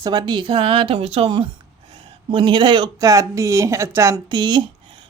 สวัสดีค่ะท่านผู้ชม มื้อนี้ได้โอกาสดี อาจารย์ตี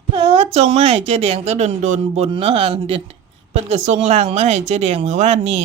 เพิ่นส่งมาให้เจ๊แดงตะโดนบนเนาะเดี๋ยวเพิ่นก็ส่งล่างมาให้เจ๊แดงเมื่อวานนี้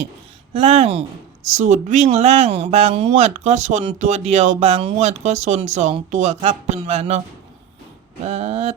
ล่างสูตรวิ่งล่าง บางงวดก็ชนตัวเดียว บางงวดก็ชนสองตัวครับเพิ่นว่าเนาะเปิด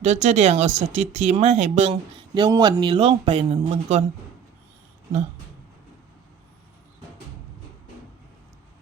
เดี๋ยวเจ๊แดงเอาสถิติมาให้เบิ่งเดี๋ยวงวดนี้ลงไปนั่นเบิ่งก่อนเนาะ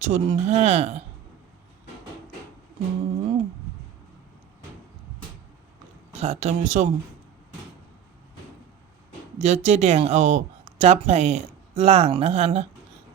ชนห้าอืมค่ะท่านผู้ชม เดี๋ยวเจ๊แดงเอาจับให้ล่างนะคะนะ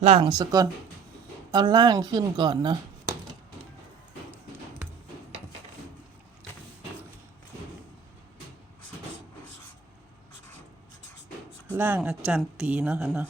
ล่างซะก่อน เอาล่างขึ้นก่อนนะล่างอาจารย์ตีนะคะนะ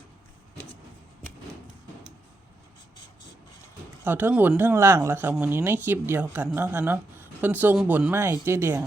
เอาทั้งบนทั้งล่างล่ะค่ะมื้อนี้ในคลิปเดียวกันเนาะค่ะเนาะเพิ่นทรงบนไม้เจ๊แดง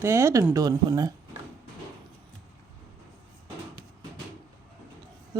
แต่โดนๆพุ่นนะ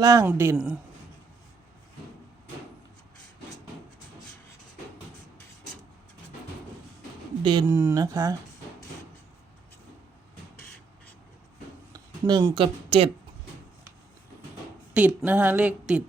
ล่างเด่น เด่นนะคะหนึ่งกับเจ็ดติดนะคะเลขติด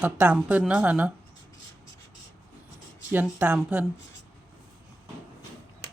เอาตามเพิ่นเนาะค่ะเนาะเขียนตามเพิ่น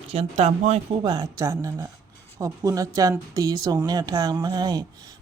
เขียนตามห้อยครูบาอาจารย์นั่นแหละขอบคุณอาจารย์ตีส่งแนวทางมาให้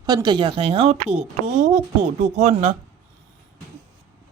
เพิ่นก็อยากให้เฮาถูกทุกผู้ทุกคนเนาะ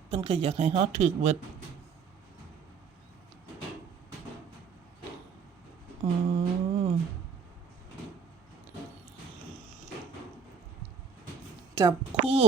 เพิ่นก็อยากให้เฮาถูกเบิดอืมจับคู่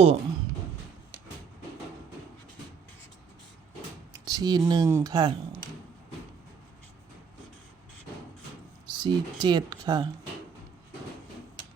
สี่หนึ่งค่ะสี่เจ็ดค่ะ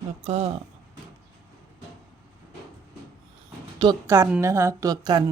แล้วก็ ตัวกันนะคะ ตัวกัน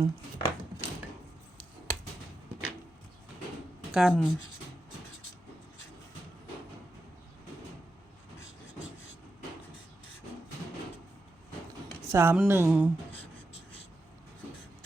กันสามหนึ่ง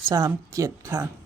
สามเจ็ดค่ะ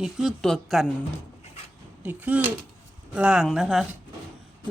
นี่คือตัวกัน นี่คือล่างนะคะ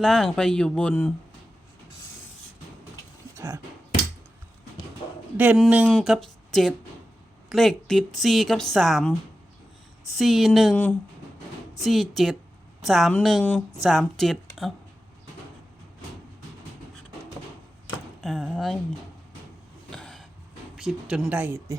ล่างไปอยู่บน ค่ะ เด่นหนึ่งกับเจ็ดเลขติดสี่กับสามสี่หนึ่งสี่เจ็ดสามหนึ่งสามเจ็ดเอ้าอ้ายผิดจนได้ติ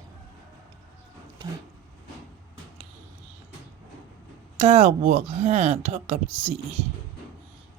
เก้าบวกห้าเท่ากับสี่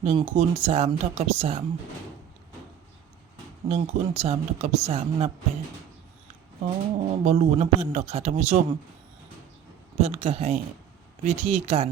หนึ่งคูณสามเท่ากับสามหนึ่งคูณสามเท่ากับสามนับไปอ๋อบอลูน้ำเพิ่นดอกค่ะท่านผู้ชม เพิ่นก็ให้วิธีการ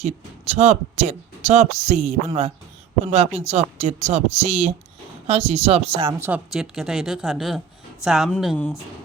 คิดชอบเจ็ดชอบสี่เพิ่นว่าเพิ่นว่าเพิ่นชอบเจ็ดชอบสี่เฮาสิชอบสามชอบเจ็ดก็ได้เด้อค่ะเด้อสามหนึ่ง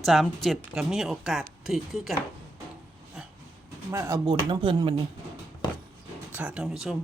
สามเจ็ดก็มีโอกาสถือคือกัน มาเอาบุญน้ำเพลินมันนี่ค่ะท่านผู้ชม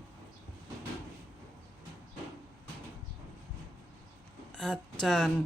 อาจารย์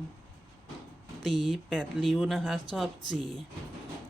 ตีแปดริ้วนะคะ ชอบสี่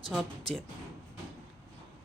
ชอบเจ็ด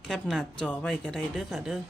แคปหนาจอไว้ก็ได้เด้อค่ะเด้อ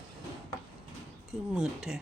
คือมืดแท้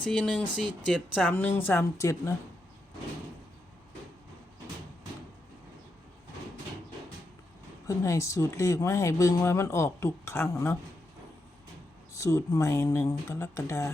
สี่หนึ่งสี่เจ็ดสามหนึ่งสามเจ็ดนะ พิ่นให้สูตรเลขมาให้เบิ่งว่ามันออกทุกครั้งเนาะสูตรใหม่หนึ่งกรกฎา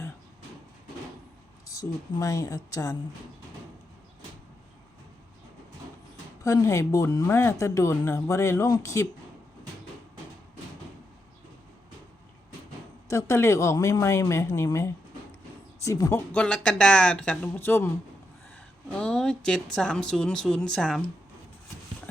สูตรใหม่อาจารย์ เพิ่นให้บุญมาตะโดนน่ะบ่ได้ลงคลิปตั้งแต่เลขออกไม่ไม่ๆแหมนี่แหม16กกรกฎาค่ะท่านผู้ชมเอ้ย73003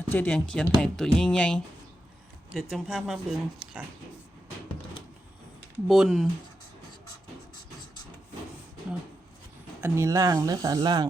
เจ๊แดงเขียนให้ตัวใหญ่ๆ ดี๋ยวจงภาพมาเบิ่งค่ะ บนเนาะอันนี้ล่างเด้อค่ะล่าง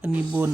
อันนี้บน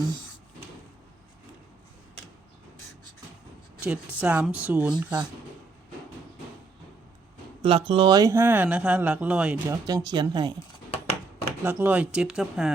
เจ็ดสามศูนย์ค่ะ หลักร้อยห้านะคะ หลักร้อย เดี๋ยวจังเขียนให้ หลักร้อยเจ็ดกับห้า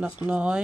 หลักร้อย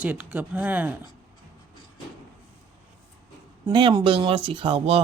เจ็ดกับห้า แนมเบิงว่าสิเขาบ่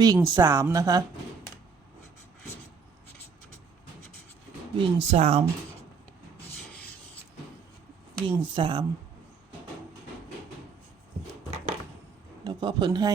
วิ่งสามนะคะ วิ่งสามวิ่งสามแล้วก็เพิ่นให้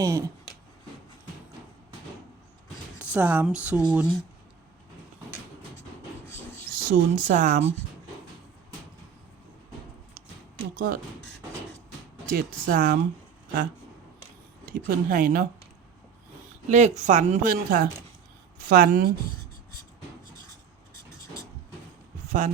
สามศูนย์ศูนย์สามแล้วก็เจ็ดสามค่ะ ที่เพิ่นให้เนาะเลขฝันเพิ่อนค่ะ ฝัน ฝัน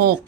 หก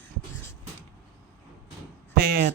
แปด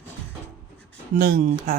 หนึ่งค่ะ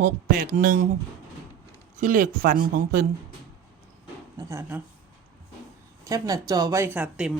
หกแปดหนึ่งคือเลขฝันของเพิ่นนะคะเนาะแคปหน้าจอไว้ค่ะเต็ม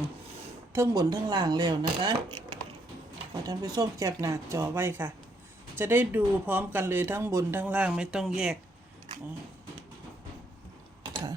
ทั้งบนทั้งล่างแล้วนะคะขอท่านผู้ชมแคปหน้าจอไว้ค่ะ จะได้ดูพร้อมกันเลยทั้งบนทั้งล่างไม่ต้องแยกค่ะ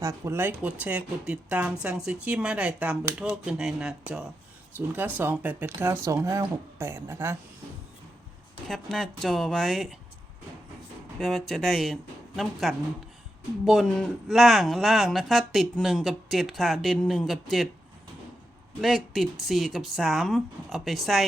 ฝากกดไลค์กดแชร์กดติดตามสั่งซื้อครีมมาได้ตามเบอร์โทรขึ้นให้หน้าจอ 0 9 2 8 8 9 2 5 6 8 นะคะ แคปหน้าจอไว้ เพื่อว่าจะได้น้ำกันบนล่างล่างนะคะ ติด 1 กับ 7 ค่ะ เด่น 1 กับ 7 เลขติด 4 กับ 3 เอาไปใส่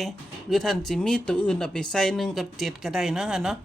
หรือท่านจิมีตัวอื่นเอาไปใส่1กับ 7 ก็ได้นะคะเนาะ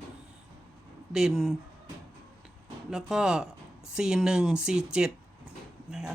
เด่น แล้วก็สี่หนึ่งสี่เจ็ดนะคะ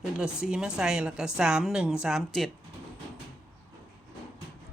เป็นรถซีมาใส่แล้วก็สามหนึ่งสามเจ็ด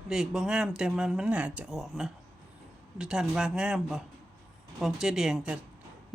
เลขบ่งาม แต่มันมันน่าจะออกนะดูท่านว่างามบ่ของเจ๊แดงก็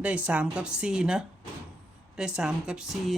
ได้สามกับสี่นะ ได้สามกับสี่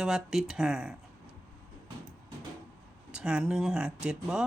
แต่ว่าติดหาหาหนึ่งหาเจ็ดบ่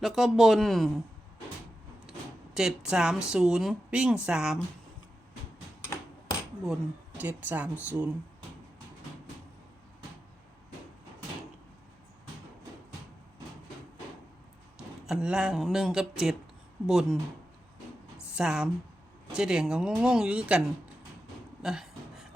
แล้วก็บนเจ็ดสามศูนย์วิ่งสามบนเจ็ดสามศูนย์อันล่างหนึ่งกับเจ็ดบนสามเจ๊แดงก็งงๆอยู่คือกันนะ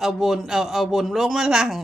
เอาบนเอาเอาบนลงมาล่าง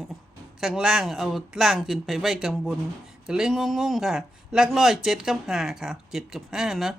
ข้างล่างเอาล่างขึ้นไปไว้กลางบนก็เลยงงๆค่ะลักร้อยเจ็ดกับห้าค่ะเจ็ดกับห้านะ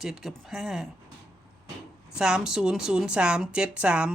เจ็ดกับห้าสามศูนย์ศูนย์สามเจ็ดสาม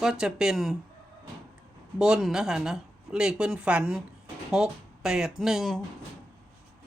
ก็จะเป็นบนนะคะนะเลขเพิ่นฝันหกแปดหนึ่ง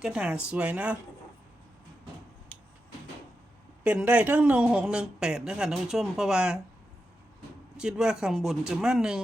ก็หาสวยนะ เป็นได้ทั้งหนึ่งหกหนึ่งแปดนะคะท่านผู้ชมเพราะว่า คิดว่าข้างบนจะมาหนึ่ง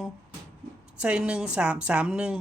ใส่หนึ่งสามสามหนึ่ง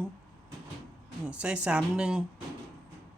ใส่สามหนึ่ง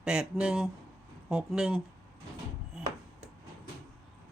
แปดหนึ่งหกหนึ่ง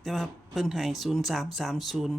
แต่ว่าเพิ่นให้ศูนย์สามสามศูนย์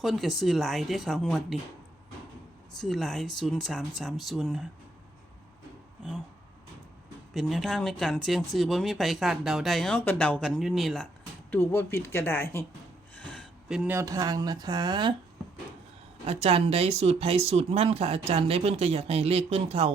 คนก็ซื้อหลายได้ค่ะงวดนี้ซื้อหลายศูนย์สามสามศูนย์นะเอาเป็นแนวทางในการเสี่ยงซื้อบ่มีไผคาดเดาได้เอาก็เดากันอยู่นี่ล่ะดูว่าผิดก็ได้เป็นแนวทางนะคะ อาจารย์ได้สูตรไผสูตรมั่นค่ะ อาจารย์ได้เพิ่อนก็อยากให้เลขเพิ่อนเขา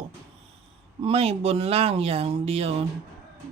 ไม่บนล่างอย่างเดียว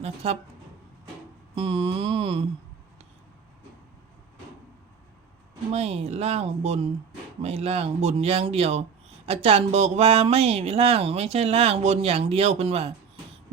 นะครับ อืม ไม่ล่างบน ไม่ล่างบนอย่างเดียว อาจารย์บอกว่าไม่ล่างไม่ใช่ล่างบนอย่างเดียวเป็นว่า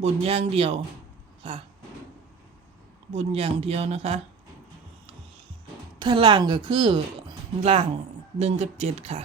บนอย่างเดียวค่ะ บนอย่างเดียวนะคะ ถ้าล่างก็คือล่าง หนึ่งกับเจ็ดค่ะ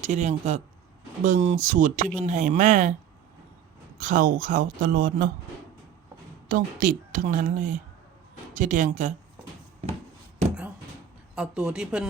เจเรียงก็เบิงสูตรที่เพิ่นให้มาเข่าเข่าตลอดเนาะต้องติดทั้งนั้นเลย เจเดียงก็เอาเอาตัวที่เพิ่น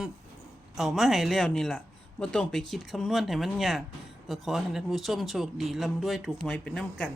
เอามาให้แล้วนี่ละ่ะบ่ต้องไปคิดคำนวณให้มันยาก ก็ขอให้ท่านผู้ชมโชคดีลำด้วยถูกหวยเป็นน้ำกัน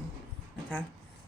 นะคะ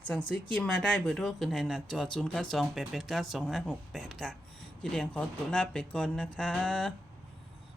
สั่งซื้อกิมมาได้เบอร์โทรขึ้นให้หน้าจอ0 9 2 8 8 9 2 5 6 8ค่ะเจเดียงขอตัวลาไปก่อนนะคะ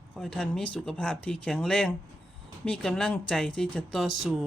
ขอให้ท่านมีสุขภาพที่แข็งแรงมีกำลังใจที่จะต่อสู้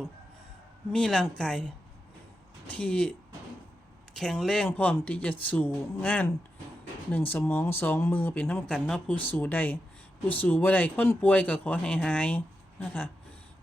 มีร่างกายที่แข็งแรงพร้อมที่จะสู่งานหนึ่งสมองสองมือเป็นทำกันเนาะผู้สู่ได้ผู้สู่บ่ได้คนป่วยก็ขอให้หายนะคะ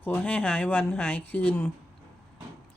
ขอให้หายวันหายคืน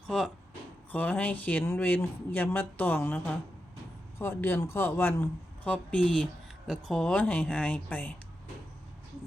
ขอ ขอให้เขียนเวรยามาตองนะคะข้อเดือนข้อวันข้อปีก็ขอให้หายไป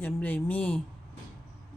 ยำเลยมี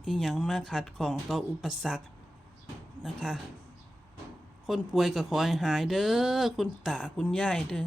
อีหยังมาขัดของต่ออุปสรรคนะคะ คนป่วยก็ขอให้หายเด้อคุณตาคุณยายเด้อ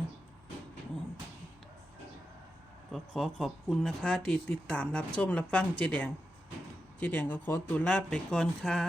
ก็ขอขอบคุณนะคะที่ติดตามรับชมรับฟังเจแดงเจแดงก็ขอตัวลาไปก่อนค่ะ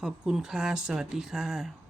ขอบคุณค่ะ สวัสดีค่ะ